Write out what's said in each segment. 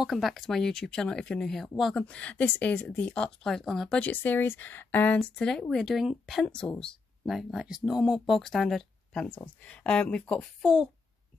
welcome back to my YouTube channel. If you're new here, welcome. This is the Art Supplies on a Budget series, and today we're doing pencils. No, like just normal, bog standard pencils. Um, we've got four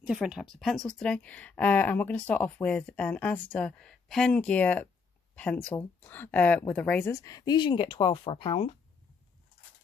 different types of pencils today, uh, and we're going to start off with an Asda Pen Gear pencil uh, with erasers. These you can get 12 for a pound.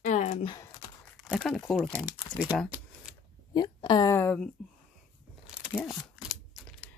Um, they're kind of cool looking, to be fair. Yeah. Um, yeah.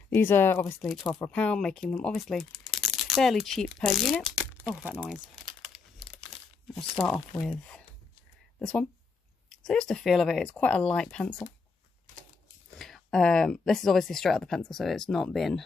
These are obviously 12 for a pound, making them obviously fairly cheap per unit. Oh, that noise. We'll start off with this one. So just a feel of it, it's quite a light pencil. Um, this is obviously straight out the pencil, so it's not been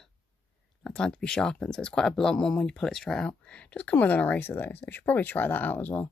had time to be sharpened. So it's quite a blunt one when you pull it straight out. Just come with an eraser though, so you should probably try that out as well.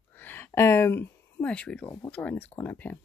Um, where should we draw? We'll draw in this corner up here.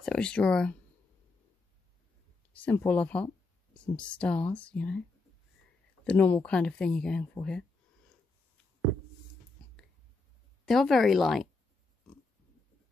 So we'll just draw a simple love heart some stars, you know, the normal kind of thing you're going for here. They are very light,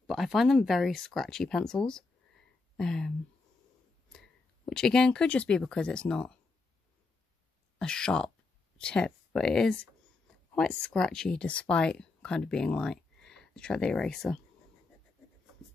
but I find them very scratchy pencils, um, which again could just be because it's not a sharp tip, but it is quite scratchy despite kind of being light. Let's try the eraser.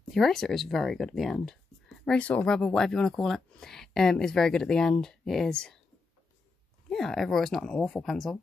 The eraser is very good at the end eraser or rubber, whatever you want to call it, um, is very good at the end. It is, yeah, overall it's not an awful pencil.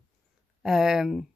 Um,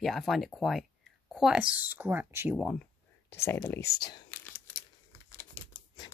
yeah, I find it quite, quite a scratchy one, to say the least.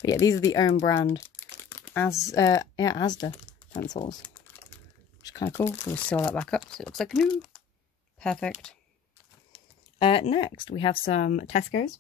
But yeah, these are the own brand as uh, yeah Asda pencils, which is kind of cool. We'll seal that back up so it looks like new. Perfect. Uh, next, we have some Tesco's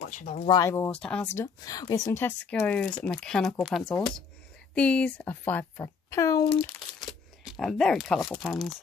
which are the rivals to Asda. We have some Tesco's mechanical pencils. These are five for a pound. Uh, very colourful pens.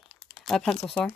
Uh, pencil, sorry.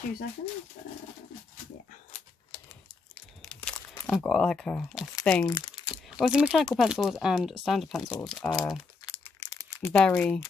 Two seconds. Uh, yeah. I've got like a, a thing. Obviously, mechanical pencils and standard pencils are very,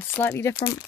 slightly different.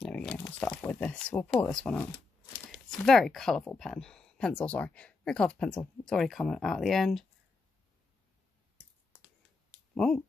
There we go. I'll start off with this. We'll pull this one out. It's a very colourful pen. Pencil, sorry. Very colourful pencil. It's already coming out at the end. Oh,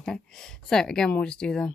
okay. So, again, we'll just do the...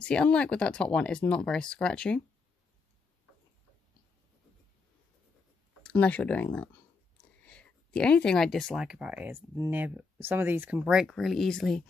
See, unlike with that top one, it's not very scratchy. Unless you're doing that. The only thing I dislike about it is nib. Some of these can break really easily.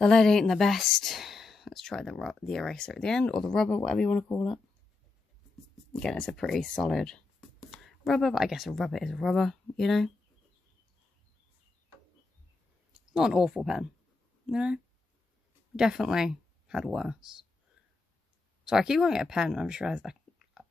The lead ain't the best. Let's try the, the eraser at the end, or the rubber, whatever you want to call it. Again, it's a pretty solid rubber, but I guess a rubber is a rubber, you know. Not an awful pen, you know. Definitely had worse. So I keep calling it a pen. I'm sure, I,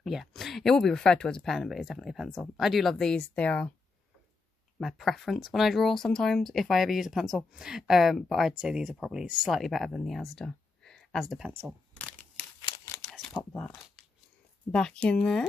yeah, it will be referred to as a pen, but it's definitely a pencil. I do love these. They are my preference when I draw sometimes, if I ever use a pencil. Um, but I'd say these are probably slightly better than the Asda as the pencil. Let's pop that back in there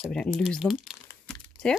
so we don't lose them. So yeah.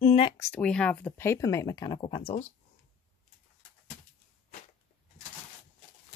Next we have the Papermate mechanical pencils.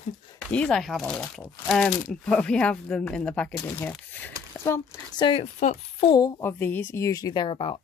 These I have a lot of, um, but we have them in the packaging here as well. So for four of these, usually they're about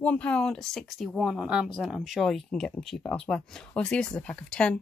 £1.61 on Amazon. I'm sure you can get them cheaper elsewhere. Obviously, this is a pack of 10,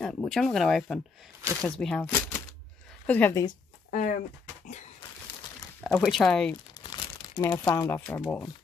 um, which I'm not going to open because we have because we have these, um, uh, which I may have found after I bought them.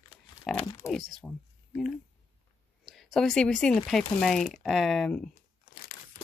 Um, we'll use this one, you know. So obviously we've seen the Papermate. Um,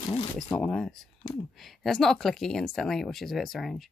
oh, it's not one of those. Oh. It's not a clicky instantly, which is a bit strange.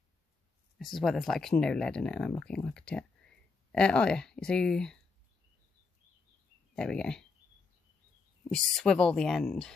This is where there's like no lead in it, and I'm looking like a tit. Uh, oh yeah, so you there we go. You swivel the end.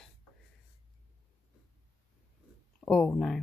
Oh, no.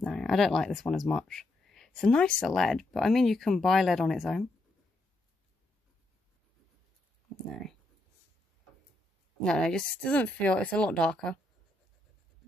No, I don't like this one as much. It's a nicer lead, but I mean, you can buy lead on its own. No. No, it just doesn't feel, it's a lot darker.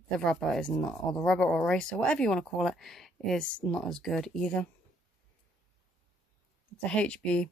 The rubber is not, or the rubber or eraser, whatever you want to call it, is not as good either. It's a HB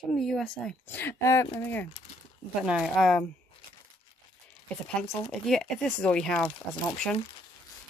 from the USA. Uh, there we go. But no, um, it's a pencil. If you if this is all you have as an option,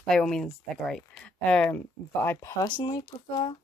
by all means, they're great. Um, but I personally prefer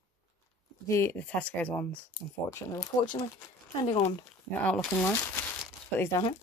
the, the Tesco's ones, unfortunately. Unfortunately, depending on your outlook in life. Let's put these down here.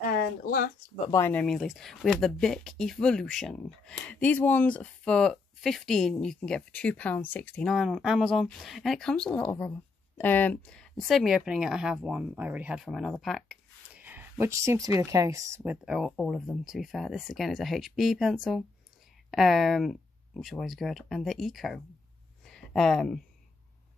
And last, but by no means least, we have the Bic Evolution. These ones for 15 you can get for £2.69 on Amazon. And it comes with a little rubber. Um, instead me opening it, I have one I already had from another pack. Which seems to be the case with all of them, to be fair. This, again, is a HB pencil. Um, which is always good. And the Eco. Um,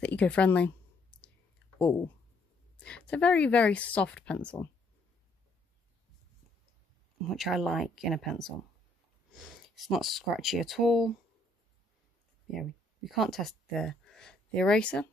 the eco-friendly. Oh, it's a very, very soft pencil which I like in a pencil. It's not scratchy at all. Yeah, we, we can't test the, the eraser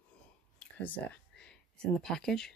because uh, it's in the package.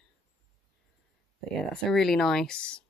But yeah, that's a really nice,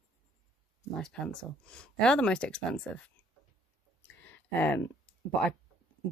nice pencil. They are the most expensive. Um, but I,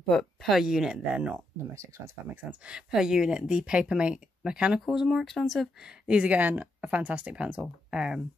but per unit, they're not the most expensive, that makes sense. Per unit, the Papermate Mechanicals are more expensive. These, again, a fantastic pencil. Um,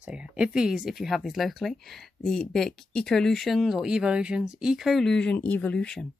so yeah, if these, if you have these locally, the Bic Ecolutions or Evolutions, Ecolution Evolution.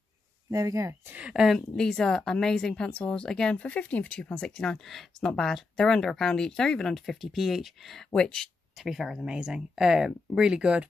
There we go. Um, these are amazing pencils. Again, for 15 for £2.69. It's not bad. They're under a pound each. They're even under 50p each, which, to be fair, is amazing. Um, really good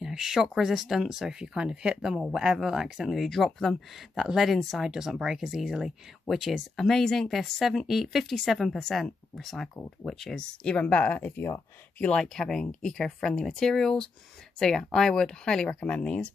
you know, shock resistant. So if you kind of hit them or whatever, accidentally drop them, that lead inside doesn't break as easily, which is amazing. They're 70, 57% recycled, which is even better if you're, if you like having eco-friendly materials. So yeah, I would highly recommend these.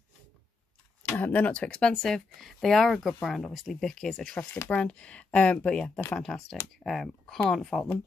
Um, they're not too expensive. They are a good brand. Obviously, Bic is a trusted brand. Um, but yeah, they're fantastic. Um, can't fault them.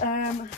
Um,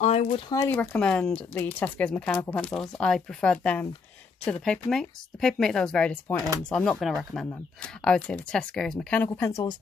I would highly recommend the Tesco's mechanical pencils. I preferred them to the Papermates. The Papermates I was very disappointed in, so I'm not going to recommend them. I would say the Tesco's mechanical pencils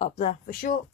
up there for sure.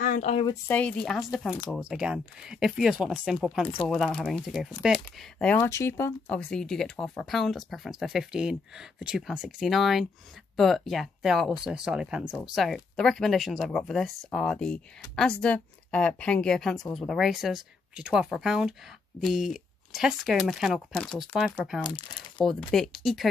And I would say the Asda pencils, again, if you just want a simple pencil without having to go for Bic, they are cheaper. Obviously, you do get 12 for a pound, that's preference for 15 for £2.69. But yeah, they are also a solid pencil. So the recommendations I've got for this are the Asda uh, pen gear pencils with erasers, which are 12 for a pound. The Tesco mechanical pencils, 5 for a pound. Or the Bic Eco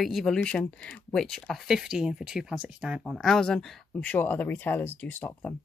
Evolution, which are 15 for £2.69 on Amazon. I'm sure other retailers do stock them.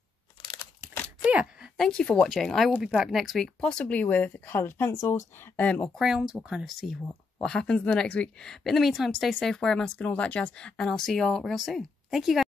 So yeah, thank you for watching. I will be back next week, possibly with coloured pencils um, or crayons. We'll kind of see what, what happens in the next week. But in the meantime, stay safe, wear a mask and all that jazz. And I'll see y'all real soon. Thank you guys.